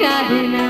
সাধনা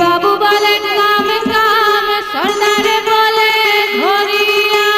বাবু বলেন, কাম কাম, সর্দারে বলে ধরিয়া।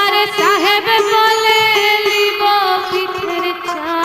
আরে সাহেব বলে লিব পিঠের চা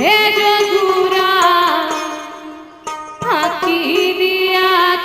হে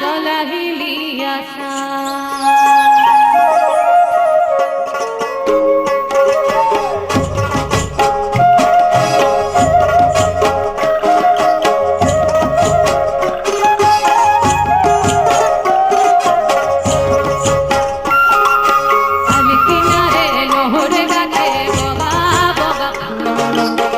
চলাহিলি আশা।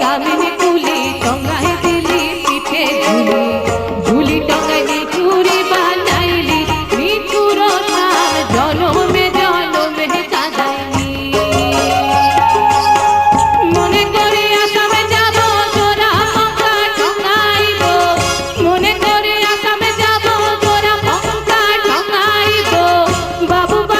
কামিনী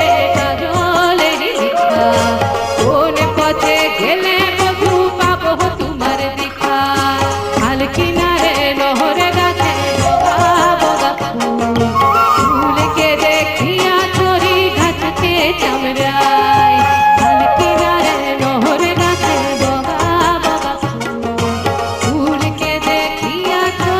রে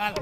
கால்